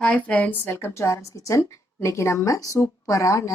Hi friends welcome to Aaron's kitchen இன்னைக்கு நம்ம சூப்பரான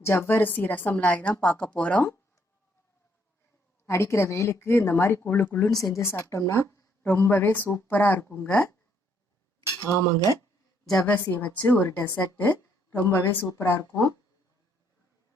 ஜவ்வரிசி ரசம்லாய் தான் பார்க்க போகிறோம் அடிக்கிற வெயிலுக்கு இந்த மாதிரி குழு குழுன்னு செஞ்சு சாப்பிட்டோம்னா ரொம்பவே சூப்பராக இருக்குங்க. ஆமாங்க. ஜவ்வரிசியை வச்சு ஒரு டெசர்ட்டு ரொம்பவே சூப்பராக இருக்கும்.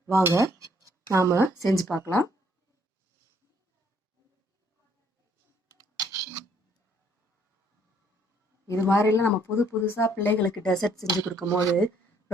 வாங்க நாம் செஞ்சு பார்க்கலாம். இது மாதிரிலாம் நம்ம புது புதுசாக பிள்ளைகளுக்கு டெசர்ட் செஞ்சு கொடுக்கும்போது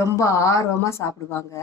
ரொம்ப ஆர்வமாக சாப்பிடுவாங்க.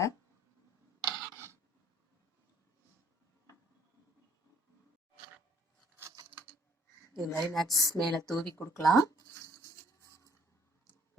இது மாதிரி நட்ஸ் மேலே தூவி கொடுக்கலாம்.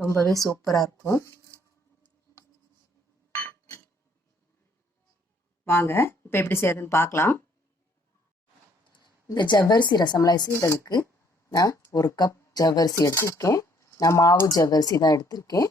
ரொம்பவே சூப்பராக இருக்கும். வாங்க இப்போ எப்படி செய்யறதுன்னு பார்க்கலாம். இந்த ஜவ்வரிசி ரசமலாய் செய்கிறதுக்கு நான் ஒரு கப் ஜவ்வரிசி எடுத்திருக்கேன். நான் மாவு ஜவ்வரிசி தான் எடுத்திருக்கேன்.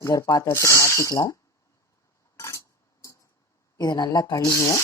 இதை ஒரு பாத்திரத்துக்கு மாற்றிக்கலாம் இதை நல்லா கழுவுவோம்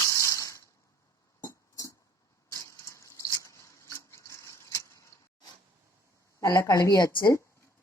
நல்லா கழுவியாச்சு.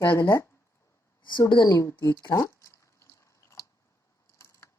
அதில் சுடுதண்ணி ஊற்றிக்கலாம்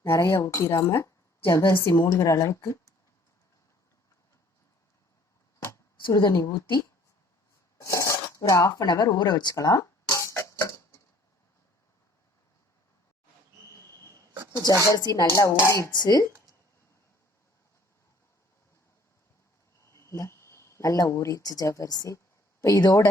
நிறைய ஊற்றிடாமல் ஜவ்வரிசி மூழ்கிற அளவுக்கு சுடுதண்ணி ஊற்றி ஒரு ஆஃப் அன் ஹவர் ஊற வச்சுக்கலாம். ஜவ்வரிசி நல்லா ஊறிடுச்சு. நல்லா ஊறிடுச்சு ஜவ்வரிசி. இப்போ இதோட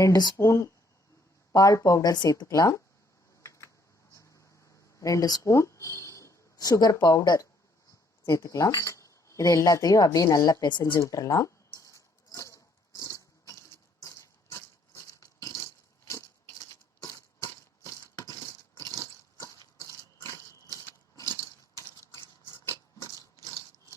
ரெண்டு ஸ்பூன் பால் பவுடர் சேர்த்துக்கலாம். ரெண்டு ஸ்பூன் சுகர் பவுடர் சேர்த்துக்கலாம். இது எல்லாத்தையும் அப்படியே நல்லா பிசைஞ்சு விட்டுறலாம்.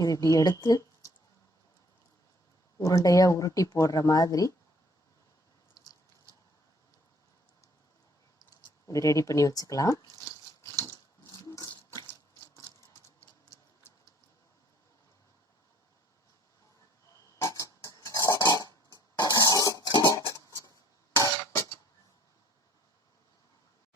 இது இப்படி எடுத்து உருண்டையாக உருட்டி போடுற மாதிரி இப்படி ரெடி பண்ணி வச்சுக்கலாம்.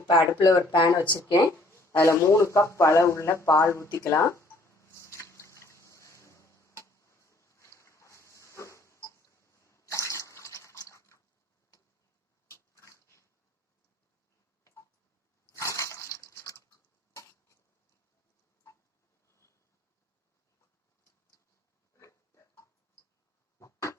இப்போ அடுப்பில் ஒரு பேன் வச்சுருக்கேன். அதில் மூணு கப் அளவு உள்ள பால் ஊற்றிக்கலாம்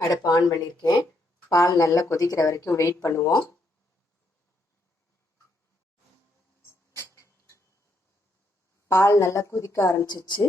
அடுப்பு ஆன் பண்ணியிருக்கேன் பால் நல்லா கொதிக்கிற வரைக்கும் வெயிட் பண்ணுவோம். பால் நல்லா கொதிக்க ஆரம்பிச்சிச்சு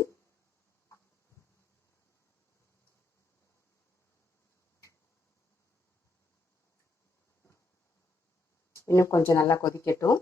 இன்னும் கொஞ்சம் நல்லா கொதிக்கட்டும்.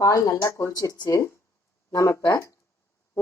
பால் நல்லா கொதிச்சிருச்சு. நம்ம இப்போ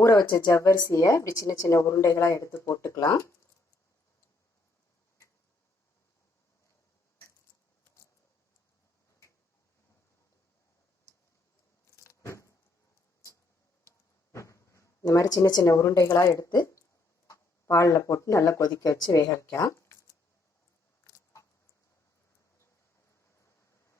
ஊற வச்ச ஜவ்வரிசியை இப்படி சின்ன சின்ன உருண்டைகளாக எடுத்து போட்டுக்கலாம். இந்த மாதிரி சின்ன சின்ன உருண்டைகளாக எடுத்து பாலில் போட்டு நல்லா கொதிக்க வச்சு வேக வைக்கலாம்.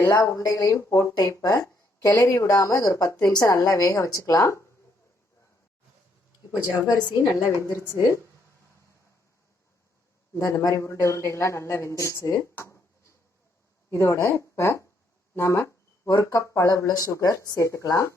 எல்லா உருண்டைகளையும் போட்டு இப்போ கிளறி விடாமல் இது ஒரு பத்து நிமிஷம் நல்லா வேக வச்சுக்கலாம். இப்போ ஜவ்வரிசி நல்லா வெந்துருச்சு. இந்த அந்த மாதிரி உருண்டை உருண்டைகள்லாம் நல்லா வெந்துருச்சு. இதோட இப்போ நாம் ஒரு கப் அளவுள்ள சுகர் சேர்த்துக்கலாம்.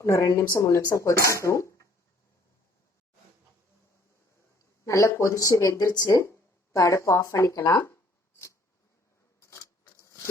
இன்னும் ரெண்டு நிமிஷம் மூணு நிமிஷம் கொதிக்கட்டும். நல்லா கொதிச்சு வெந்துருச்சு. இப்போ அடுப்பு ஆஃப் பண்ணிக்கலாம்.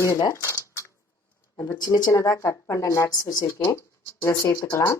இதில் நம்ம சின்ன சின்னதாக கட் பண்ண நட்ஸ் வச்சுருக்கேன். இதை சேர்த்துக்கலாம்.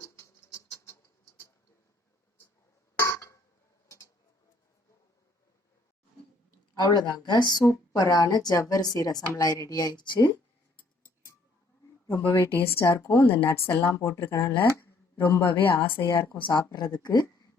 அவ்வளோதாங்க சூப்பரான ஜவ்வரிசி ரசம்லாம் ரெடி ஆயிடுச்சு ரொம்பவே டேஸ்ட்டாக இருக்கும். இந்த நட்ஸ் எல்லாம் போட்டிருக்கனால ரொம்பவே ஆசையாக இருக்கும் சாப்பிட்றதுக்கு.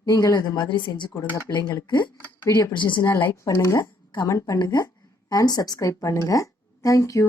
நீங்களும் இது மாதிரி செஞ்சு கொடுங்க பிள்ளைங்களுக்கு. வீடியோ பிடிச்சிச்சுன்னா லைக் பண்ணுங்கள் கமெண்ட் பண்ணுங்கள் அண்ட் சப்ஸ்கிரைப் பண்ணுங்கள் தேங்க்யூ